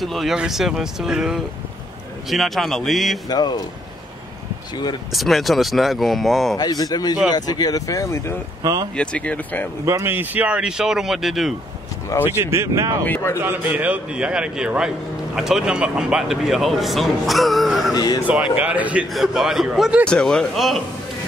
two little younger siblings too, dude. She not trying to leave? No. She would have. This man trying to snap going mom. Hey, but that means you gotta take care of the family, dude. Huh? You gotta take care of the family. But I mean, she already showed him what to do. Why She can you- dip now. I mean, I'm trying to be healthy. I gotta get right. I told you I'm, I'm about to be a host soon. Yeah, so I gotta get the body right. What they say? What? Oh,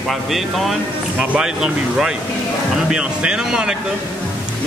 my VidCon, my body's gonna be right. I'm gonna be on Santa Monica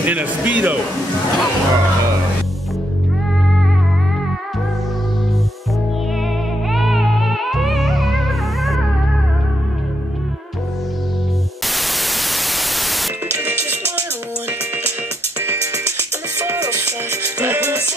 in a Speedo. Oh, Baby,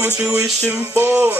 what you wishing for?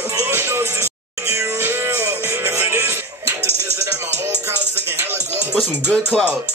With some good clout.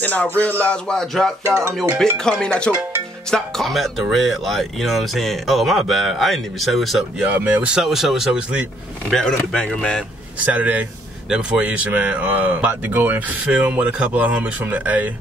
Then I realized why I dropped out. I'm your big coming, not your. Stop calling. I'm at the red light, you know what I'm saying? Oh, my bad. I didn't even say what's up, y'all, man. What's up, what's up, what's up, with sleep? Back with the banger, man. Saturday, day before Easter, man. Uh, about to go and film with a couple of homies from the A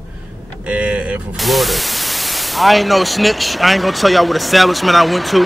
and, and from Florida. I ain't no snitch. I ain't gonna tell y'all what establishment I went to,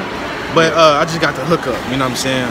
but uh, I just got the hookup. You know what I'm saying?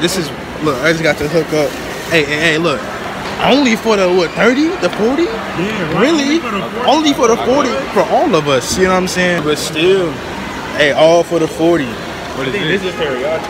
This is look. I just got the hookup. Hey, hey, hey, look. Only for the what? 30, the 40? Yeah, Really? Only for the 40 for all of us. You know what I'm saying? But still, hey, all for the 40. What is this? This is teriyaki.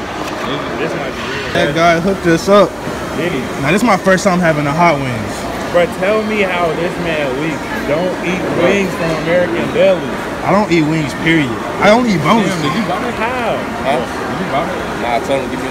This, this might be real. That guy hooked us up. Did he? Now this is my first time having the hot wings. Bro, tell me how this man weak. Don't eat wings from American Deli. I don't eat wings. Period. I only eat boneless. Damn, did you buy it? How? Huh? Did you buy it? Nah, I told him give me.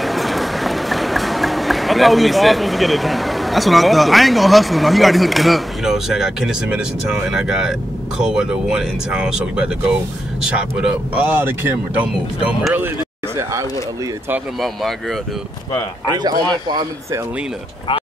I That's thought we he was all said. supposed to get a drink. That's what I thought. I ain't gonna hustle him though. He already hooked it up. You know what I'm saying? I got Kennison Minutes in town and I got ColeWeather1 in town, so we about to go chop it up. Oh, the camera. Don't move. Don't move. Earlier, they said I want Aaliyah. Talking about my girl, dude. Bro, I, I want, no, I meant to say Alina.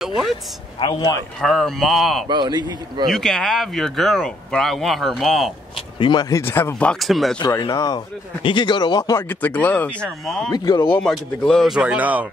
What? I want her mom. Bro, he, he, bro. You can have your girl, but I want her mom. You might need to have a boxing match right now. You can go to Walmart and get the gloves. see her mom? We can go to Walmart and get the gloves right now.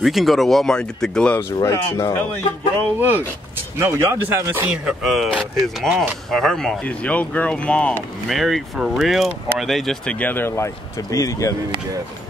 We can go to Walmart and get the gloves right I'm now. telling you, bro. Look. No, y'all just haven't seen her, uh, his mom or her mom. Is your girl mom married for real, or are they just together like to be together?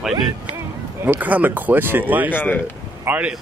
Like, they, What kind of question like is that? are they?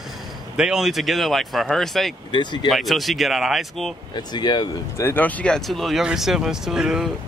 They only together like for her sake, They together. like till she get out of high school. They're together. They, don't she got two little younger siblings too, dude.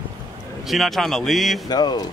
She not trying to leave. No.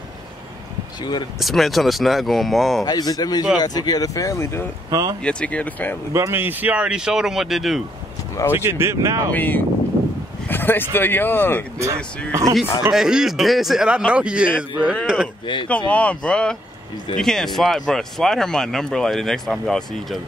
She would have. This man trying to snap going mom. Hey, but that means you gotta take care of the family, dude. Huh? You gotta take care of the family. But I mean, she already showed him what to do. Why She would can dip now. I mean, they still young. Dead serious. He- hey, he's dead, set, and I know he is, bro. Come serious. on, bro. He's dead You can't serious. slide, bro. Slide her my number like the next time y'all see each other.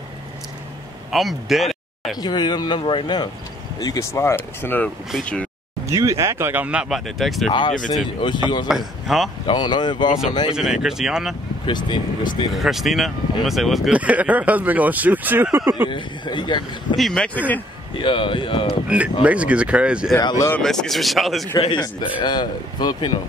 I'm dead. I can give her your number right now. You can slide. Send her a picture. You act like I'm not about to text her if you I'll give it to send me. What you gonna say? Huh? Don't don't involve What's, her, my name. what's her name? in. Christiana? Christine. Christina. Christina? I'm gonna say what's good. Her husband gonna shoot you. Yeah, he got. he Mexican? Yeah, uh, he, uh, Mexicans are crazy. Yeah, I love Mexicans for y'all is crazy. uh, Filipino.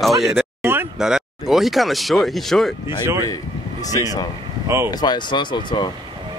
Oh yeah, that. One? No, that. Well, he kind of short. He short. He's Nah, he short. He's six something. Oh. That's why his son's so tall.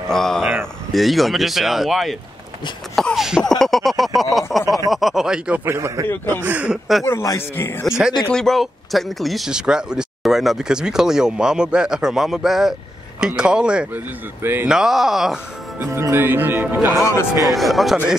Uh, yeah, you I'm gonna gonna get just say I'm shot. Wyatt. Why you gonna put him in What a light skin. Technically, bro, technically you should scrap with this right now because we calling your mama bad, her mama bad. He I mean, calling. But this is the thing. Nah, This is the thing, G. Because I'm trying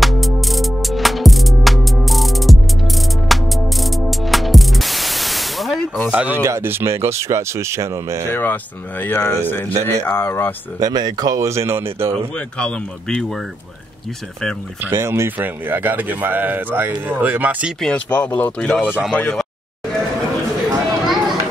to. What? I just oh. got this man. Go subscribe to his channel, J man. Rasta, man. You know what I'm Yeah, saying? that man- J I Rasta. That man Cole was in on it though. I though. would call him a B word, but you said family friendly. Family friendly. I gotta get my ass. I, look, my CPMs fall below three dollars, I'm on your.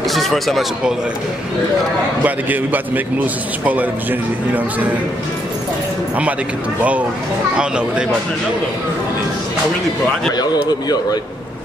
This is first time at Chipotle. We about to get, we about to make him lose his Chipotle virginity. You know what I'm saying? I'm about to get the bowl. I don't know what they about to do. I really, bro. I just, Y'all gonna hook me up, right?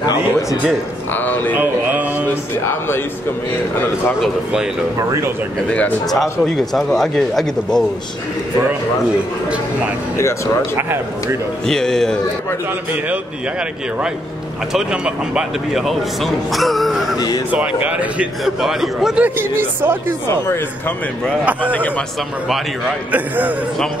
I don't know what to get. I don't even. Oh, um, Listen, I'm not used to coming here. I know the tacos are flame though. burritos are And good. they got sriracha. Taco, you get taco. I get, I get the bowls. Bro, Yeah, come on. They got sriracha. I had burritos. yeah, yeah. yeah. I'm trying to be healthy. I gotta get right. I told you I'm, I'm about to be a host soon. so I gotta get the body right. What did he be sucking for? Summer is coming, bro. I'm about to get my summer body right. So I'm,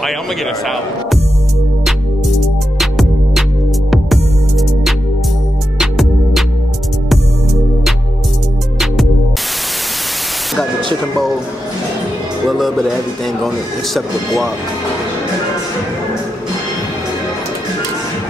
I, I'm gonna get a salad. Chicken bowl with a little bit of everything on it except the guac.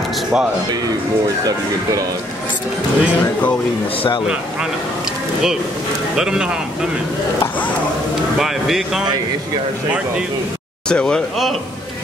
It's fire. Eat more stuff you can put on. Man, go eating a I'm salad. not trying to. Look, let them know how I'm coming. By VidCon. Hey, she got her shades Mark off, D. Say what? Oh,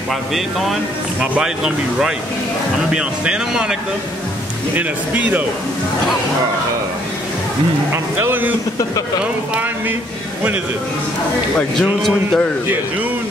by VidCon, my body's gonna be right. I'm gonna be on Santa Monica in a Speedo. Oh, Mm-hmm. I'm telling you, come find me. When is it? Like June 23rd. Yeah, June,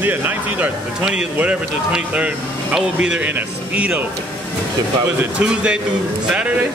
yeah, 19th or the 20th, whatever, to the 23rd. I will be there in a Speedo. Was it Tuesday through Saturday?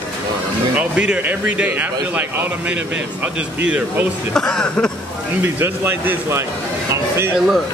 I'll be there every day after like all the main events. I'll just be there posted. I'm gonna be just like this, like I'm Hey, look.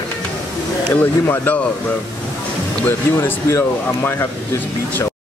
Hey, look, you my dog, bro. But if you in a Speedo, I might have to just beat your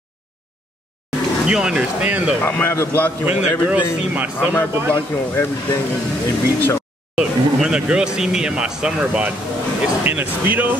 You understand though? I'm gonna have to block you When on the everything. girls see my I summer might have to body? block you on everything and, and beat your Look, when the girls see me in my summer body, it's in a speedo.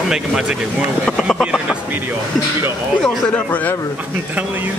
I'm making my ticket one way. I'm gonna be in a speedo, speedo all You gonna year, say that bro. forever. I'm telling you,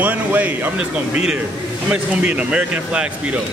one way. I'm just gonna be there. I'm just gonna be an American flag speedo.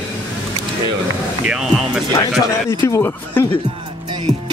Yeah. Yeah, I don't, I don't mess with that. I ain't trying to have shit. these people offended.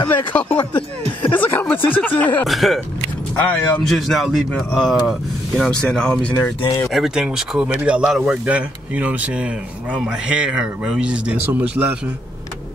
I I mean, come on. It's a competition to him. Alright, I'm just now leaving, uh, you know what I'm saying, the homies and everything. Everything was cool. Maybe got a lot of work done. You know what I'm saying? Around my head hurt, bro. We just did so much laughing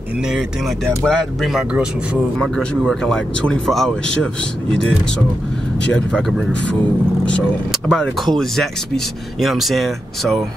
and everything like that. But I had to bring my girl some food. My girl, she be working like 24 hour shifts. You did. So she asked me if I could bring her food. So I brought her a cool Zaxby's, you know what I'm saying? So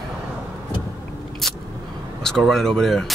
let's go run it over there.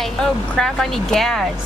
Hi. Oh crap, I need gas.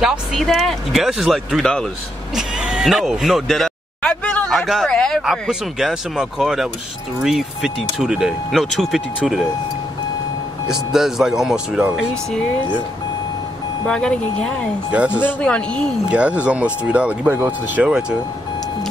Y'all see that? Gas is like $3. no, no, dead I've been on that I got. forever. I put some gas in my car that was three fifty two today. No, two fifty two today. It's that's like almost three dollars. Are you serious? Yeah, Bro, I gotta get gas. Gas It's is- literally on E. gas is almost three dollars. You better go to the show right there.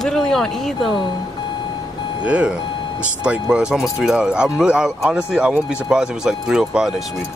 Literally on E though. Yeah, it's like bro, it's almost three dollars. I'm really, I, honestly, I won't be surprised if it's like three or five next week.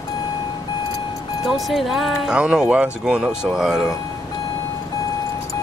Don't say that. I don't know why it's going up so high though.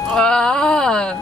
Ah.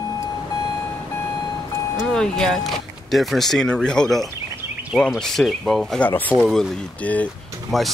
Oh yeah. Different scenery. Hold up. Well, I'ma sit, bro. I got a four wheeler. You did. My.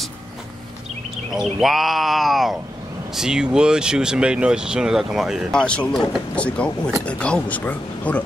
Oh wow. See, you would choose to make noise as soon as I come out here. All right, so look, does it go? Oh, it, it goes, bro. Hold up.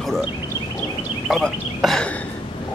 Hold up. Hold up.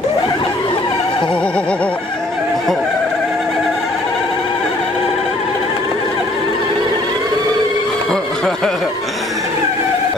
I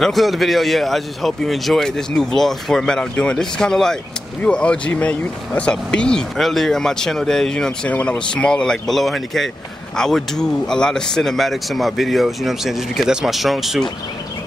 don't clear the video yet. I just hope you enjoyed this new vlog format I'm doing. This is kind of like, if you an OG, man, you that's a B. Earlier in my channel days, you know what I'm saying, when I was smaller, like below 100K, I would do a lot of cinematics in my videos, you know what I'm saying, just because that's my strong suit.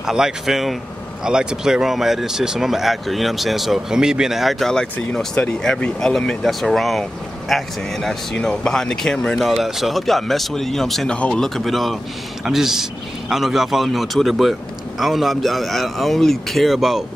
I like film. I like to play around my editing system. I'm an actor, you know what I'm saying? So for me being an actor, I like to, you know, study every element that's around acting and that's, you know, behind the camera and all that. So I hope y'all mess with it, you know what I'm saying, the whole look of it all. I'm just, I don't know if y'all follow me on Twitter, but I don't know, I'm, I, I don't really care about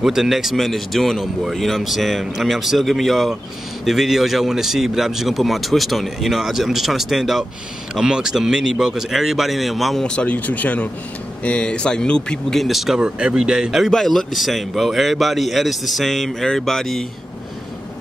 what the next man is doing no more. You know what I'm saying? I mean, I'm still giving y'all the videos y'all want to see, but I'm just gonna put my twist on it. You know, I am just trying to stand out amongst the many, bro. Because everybody and their mama wants to start a YouTube channel, and it's like new people getting discovered every day. Everybody look the same, bro. Everybody edits the same. Everybody.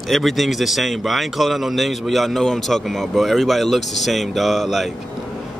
Everything's the same, bro. I ain't calling out no names, but y'all know what I'm talking about, bro. Everybody looks the same, dog. Like,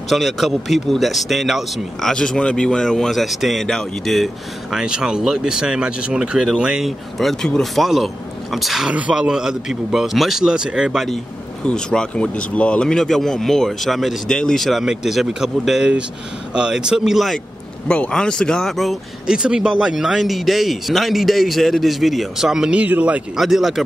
it's only a couple people that stand out to me. I just want to be one of the ones that stand out. You did. I ain't trying to look the same. I just want to create a lane for other people to follow. I'm tired of following other people, bro. Much love to everybody who's rocking with this vlog. Let me know if y'all want more. Should I make this daily? Should I make this every couple days? Uh, it took me like, bro, honest to God, bro, it took me about like 90 days. 90 days to edit this video. So I'm gonna need you to like it. I did like a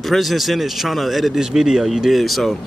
prison sentence trying to edit this video. You did. So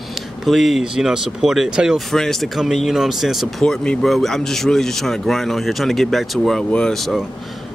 please, you know, support it. Tell your friends to come in, you know what I'm saying, support me, bro. I'm just really just trying to grind on here, trying to get back to where I was. So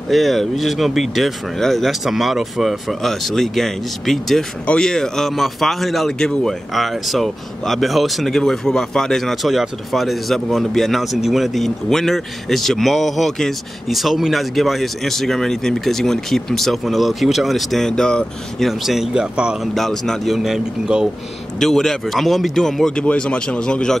yeah, we just gonna be different. That, that's the motto for for us, Elite Gang. Just be different. Oh yeah, uh, my $500 giveaway. All right, so I've been hosting the giveaway for about five days, and I told you after the five days is up, I'm going to be announcing the winner. The winner is Jamal Hawkins. He told me not to give out his Instagram or anything because he wanted to keep himself on the low key, which I understand, dog. You know what I'm saying? You got $500 not your name. You can go do whatever. I'm gonna be doing more giveaways on my channel as long as y'all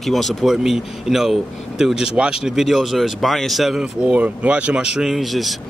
keep on supporting me. You know, through just watching the videos or buying Seven7h or watching my streams. Just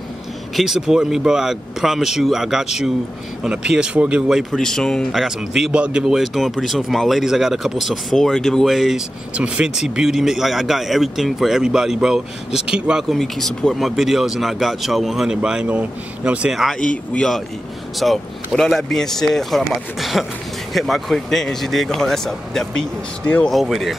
keep supporting me, bro. I promise you, I got you on a PS4 giveaway pretty soon. I got some V-Buck giveaways going pretty soon for my ladies. I got a couple Sephora giveaways, some Fenty Beauty. Like, I got everything for everybody, bro. Just keep rocking me, keep supporting my videos, and I got y'all 100, bro. I ain't gonna, you know what I'm saying? I eat, we all eat. So, with all that being said, hold on, I'm about to hit my quick dance. You dig? Oh, that's a, that beat is still over there.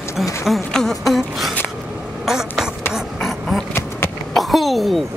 Oh,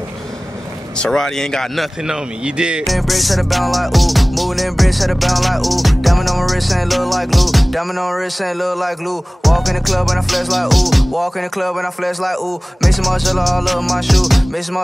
Sarati ain't got nothing on me. You did. Moving bricks at a bound like ooh. Moving in bricks at a bound like ooh. Diamond on my wrist ain't look like glue. Diamond on my wrist ain't look like glue. Walk in the club and I flex like ooh. Walk in the club and I flex like ooh. Make some all over my shoe. Make some.